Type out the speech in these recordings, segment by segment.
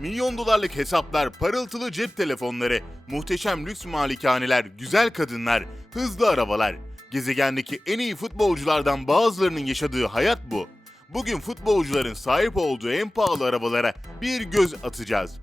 milyon dolarlık hesaplar, parıltılı cep telefonları, muhteşem lüks malikaneler, güzel kadınlar, hızlı arabalar. Gezegendeki en iyi futbolculardan bazılarının yaşadığı hayat bu. Bugün futbolcuların sahip olduğu en pahalı arabalara bir göz atacağız.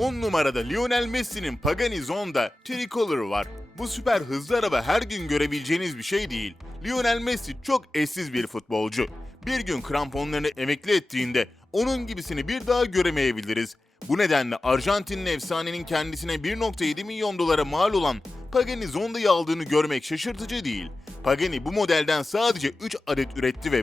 10 numarada Lionel Messi'nin Pagani Zonda Tricolor var. Bu süper hızlı araba her gün görebileceğiniz bir şey değil. Lionel Messi çok eşsiz bir futbolcu. Bir gün kramponlarını emekli ettiğinde onun gibisini bir daha göremeyebiliriz. Bu nedenle Arjantinli efsanenin kendisine 1.7 milyon dolara mal olan Pagani Zonda'yı aldığını görmek şaşırtıcı değil. Pagani bu modelden sadece 3 adet üretti ve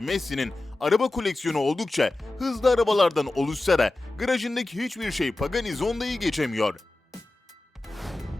Messi'nin araba koleksiyonu oldukça hızlı arabalardan oluşsa da garajındaki hiçbir şey Pagani Zonda'yı geçemiyor.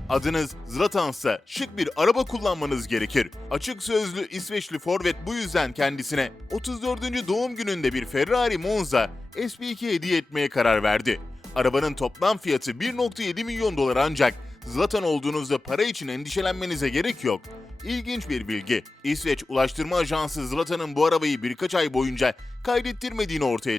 Adınız Zlatan'sa şık bir araba kullanmanız gerekir. Açık sözlü İsveçli forvet bu yüzden kendisine 34. doğum gününde bir Ferrari Monza SP2 hediye etmeye karar verdi. Arabanın toplam fiyatı 1.7 milyon dolar ancak Zlatan olduğunuzda para için endişelenmenize gerek yok. İlginç bir bilgi. İsveç Ulaştırma Ajansı Zlatan'ın bu arabayı birkaç ay boyunca kaydettirmediğini ortaya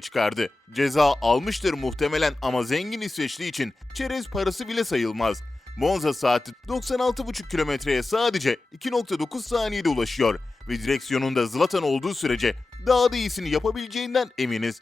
çıkardı. Ceza almıştır muhtemelen ama zengin İsveçli için çerez parası bile sayılmaz. Monza saati 96,5 kilometreye sadece 2.9 saniyede ulaşıyor ve direksiyonunda Zlatan olduğu sürece daha da iyisini yapabileceğinden eminiz.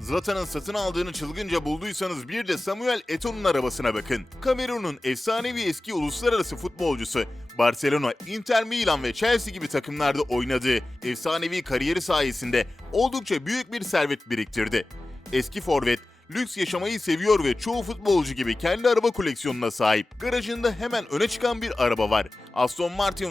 Zlatan'ın satın aldığını çılgınca bulduysanız bir de Samuel Eto'nun arabasına bakın. Kamerun'un efsanevi eski uluslararası futbolcusu, Barcelona, Inter Milan ve Chelsea gibi takımlarda oynadığı efsanevi kariyeri sayesinde oldukça büyük bir servet biriktirdi. Eski forvet, lüks yaşamayı seviyor ve çoğu futbolcu gibi kendi araba koleksiyonuna sahip. Garajında hemen öne çıkan bir araba var. Aston Martin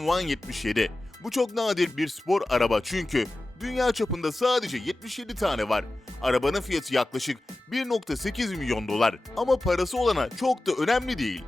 177. Bu çok nadir bir spor araba çünkü dünya çapında sadece 77 tane var. Arabanın fiyatı yaklaşık 1.8 milyon dolar ama parası olana çok da önemli değil.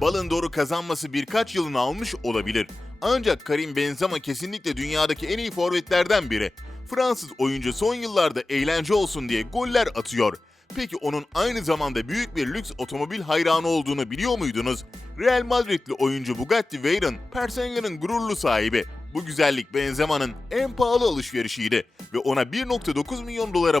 Ballon d'Or'u kazanması birkaç yılını almış olabilir. Ancak Karim Benzema kesinlikle dünyadaki en iyi forvetlerden biri. Fransız oyuncu son yıllarda eğlence olsun diye goller atıyor. Peki onun aynı zamanda büyük bir lüks otomobil hayranı olduğunu biliyor muydunuz? Real Madridli oyuncu Bugatti Veyron, Persenga'nın gururlu sahibi. Bu güzellik Benzema'nın en pahalı alışverişiydi ve ona 1.9 milyon dolara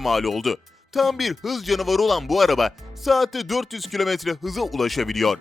mal oldu. Tam bir hız canavarı olan bu araba saatte 400 km hıza ulaşabiliyor.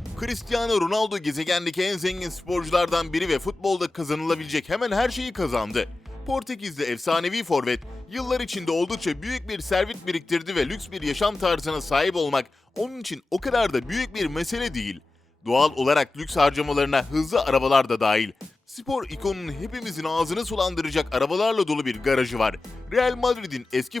Cristiano Ronaldo gezegendeki en zengin sporculardan biri ve futbolda kazanılabilecek hemen her şeyi kazandı. Portekizli efsanevi forvet yıllar içinde oldukça büyük bir servet biriktirdi ve lüks bir yaşam tarzına sahip olmak onun için o kadar da büyük bir mesele değil. Doğal olarak lüks harcamalarına hızlı arabalar da dahil. Spor ikonunun hepimizin ağzını sulandıracak arabalarla dolu bir garajı var. Real Madrid'in eski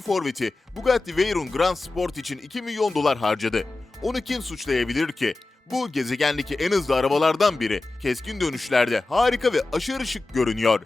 forveti Bugatti Veyron Grand Sport için 2 milyon dolar harcadı. Onu kim suçlayabilir ki? Bu gezegendeki en hızlı arabalardan biri. Keskin dönüşlerde harika ve aşırı şık görünüyor.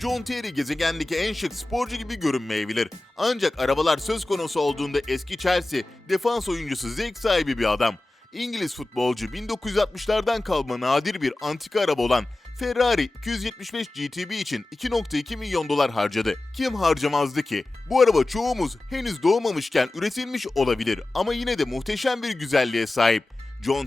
John Terry gezegendeki en şık sporcu gibi görünmeyebilir. Ancak arabalar söz konusu olduğunda eski Chelsea defans oyuncusu zevk sahibi bir adam. İngiliz futbolcu 1960'lardan kalma nadir bir antika araba olan Ferrari 275 GTB için 2.2 milyon dolar harcadı. Kim harcamazdı ki? Bu araba çoğumuz henüz doğmamışken üretilmiş olabilir ama yine de muhteşem bir güzelliğe sahip. John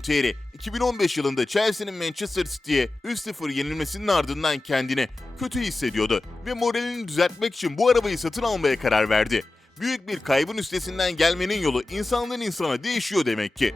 Terry 2015 yılında Chelsea'nin Manchester City'ye 3-0 yenilmesinin ardından kendini kötü hissediyordu ve moralini düzeltmek için bu arabayı satın almaya karar verdi. Büyük bir kaybın üstesinden gelmenin yolu insandan insana değişiyor demek ki.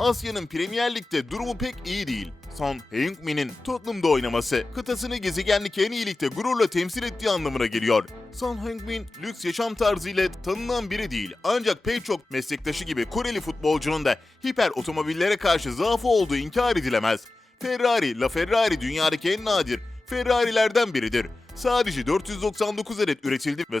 Asya'nın Premier Lig'de durumu pek iyi değil. Son Heung-min'in Tottenham'da oynaması, kıtasını gezegenlik en iyi ligde gururla temsil ettiği anlamına geliyor. Son Heung-min lüks yaşam tarzıyla tanınan biri değil. Ancak pek çok meslektaşı gibi Koreli futbolcunun da hiper otomobillere karşı zaafı olduğu inkar edilemez. Ferrari, La Ferrari dünyadaki en nadir Ferrari'lerden biridir. Sadece 499 adet üretildi ve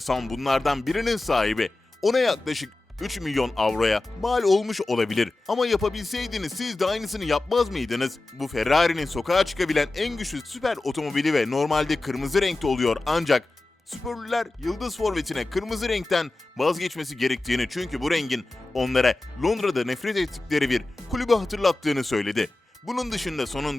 son bunlardan birinin sahibi. Ona yaklaşık 3 milyon avroya mal olmuş olabilir. Ama yapabilseydiniz siz de aynısını yapmaz mıydınız? Bu Ferrari'nin sokağa çıkabilen en güçlü süper otomobili ve normalde kırmızı renkte oluyor ancak Spörlüler yıldız forvetine kırmızı renkten vazgeçmesi gerektiğini çünkü bu rengin onlara Londra'da nefret ettikleri bir kulübü hatırlattığını söyledi. Bunun dışında Son'un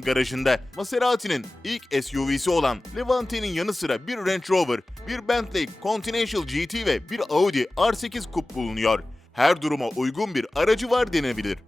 garajında Maserati'nin ilk SUV'si olan Levante'nin yanı sıra bir Range Rover, bir Bentley Continental GT ve bir Audi R8 Coupe bulunuyor. Her duruma uygun bir aracı var denebilir.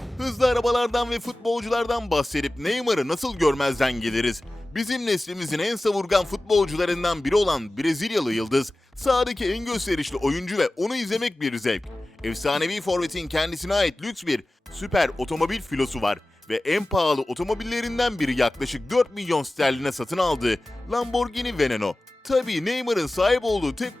Hızlı arabalardan ve futbolculardan bahsedip Neymar'ı nasıl görmezden geliriz? Bizim neslimizin en savurgan futbolcularından biri olan Brezilyalı Yıldız, sahadaki en gösterişli oyuncu ve onu izlemek bir zevk. Efsanevi forvetin kendisine ait lüks bir süper otomobil filosu var ve en pahalı otomobillerinden biri yaklaşık 4 milyon sterline satın aldığı Lamborghini Veneno. Tabii Neymar'ın sahip olduğu tek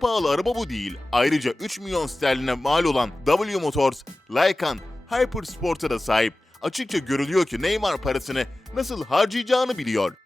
pahalı araba bu değil. Ayrıca 3 milyon sterline mal olan W Motors, Lycan, Hypersport'a da sahip. Açıkça görülüyor ki Neymar parasını nasıl harcayacağını biliyor.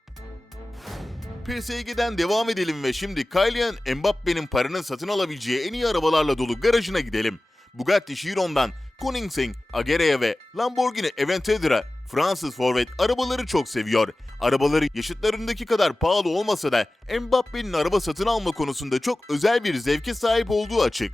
PSG'den devam edelim ve şimdi Kylian Mbappe'nin paranın satın alabileceği en iyi arabalarla dolu garajına gidelim. Bugatti Chiron'dan Koenigsegg Agere'ye ve Lamborghini Aventador'a Fransız forvet arabaları çok seviyor. Arabaları yaşıtlarındaki kadar pahalı olmasa da Mbappe'nin araba satın alma konusunda çok özel bir zevke sahip olduğu açık.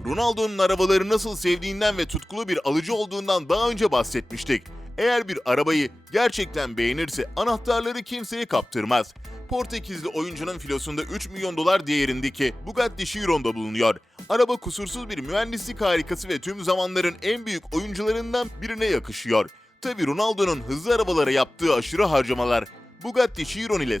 Ronaldo'nun arabaları nasıl sevdiğinden ve tutkulu bir alıcı olduğundan daha önce bahsetmiştik. Eğer bir arabayı gerçekten beğenirse anahtarları kimseye kaptırmaz. Portekizli oyuncunun filosunda 3 milyon dolar değerindeki Bugatti Chiron'da bulunuyor. Araba kusursuz bir mühendislik harikası ve tüm zamanların en büyük oyuncularından birine yakışıyor. Tabi Ronaldo'nun hızlı arabalara yaptığı aşırı harcamalar Bugatti Chiron ile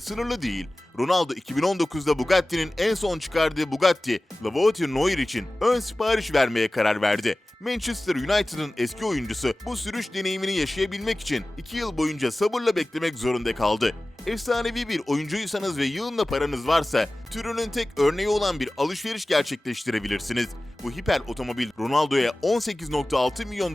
sınırlı değil. Ronaldo 2019'da Bugatti'nin en son çıkardığı Bugatti La Voiture Noir için ön sipariş vermeye karar verdi. Manchester United'ın eski oyuncusu bu sürüş deneyimini yaşayabilmek için 2 yıl boyunca sabırla beklemek zorunda kaldı. Efsanevi bir oyuncuysanız ve yığınla paranız varsa türünün tek örneği olan bir alışveriş gerçekleştirebilirsiniz. Bu hiper otomobil Ronaldo'ya 18.6 milyon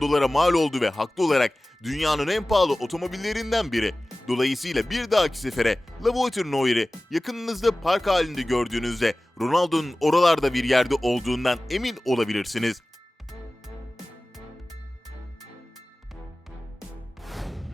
dolara mal oldu ve haklı olarak dünyanın en pahalı otomobillerinden biri. Dolayısıyla bir dahaki sefere La Voiture Noir'i yakınınızda park halinde gördüğünüzde Ronaldo'nun oralarda bir yerde olduğundan emin olabilirsiniz.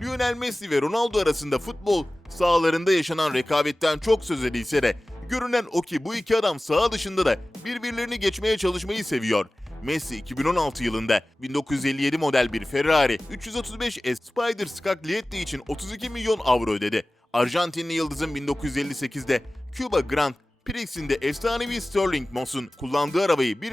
Lionel Messi ve Ronaldo arasında futbol sahalarında yaşanan rekabetten çok söz edilse de görünen o ki bu iki adam saha dışında da birbirlerini geçmeye çalışmayı seviyor. Messi 2016 yılında 1957 model bir Ferrari 335S Spider Scaglietti için 32 milyon avro ödedi. Arjantinli yıldızın 1958'de Cuba Grand Prix'sinde efsanevi Sterling Moss'un kullandığı arabayı bir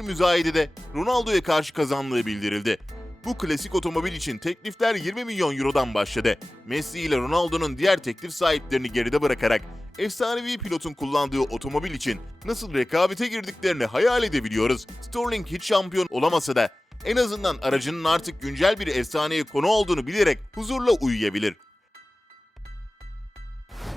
müzayedede Ronaldo'ya karşı kazandığı bildirildi. Bu klasik otomobil için teklifler 20 milyon eurodan başladı. Messi ile Ronaldo'nun diğer teklif sahiplerini geride bırakarak efsanevi pilotun kullandığı otomobil için nasıl rekabete girdiklerini hayal edebiliyoruz. Sterling hiç şampiyon olamasa da en azından aracının artık güncel bir efsaneye konu olduğunu bilerek huzurla uyuyabilir.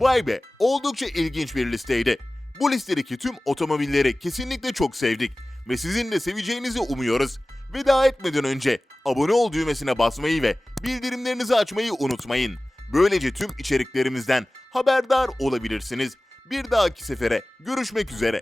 Vay be, oldukça ilginç bir listeydi. Bu listedeki tüm otomobilleri kesinlikle çok sevdik ve sizin de seveceğinizi umuyoruz. Veda etmeden önce abone ol düğmesine basmayı ve bildirimlerinizi açmayı unutmayın. Böylece tüm içeriklerimizden haberdar olabilirsiniz. Bir dahaki sefere görüşmek üzere.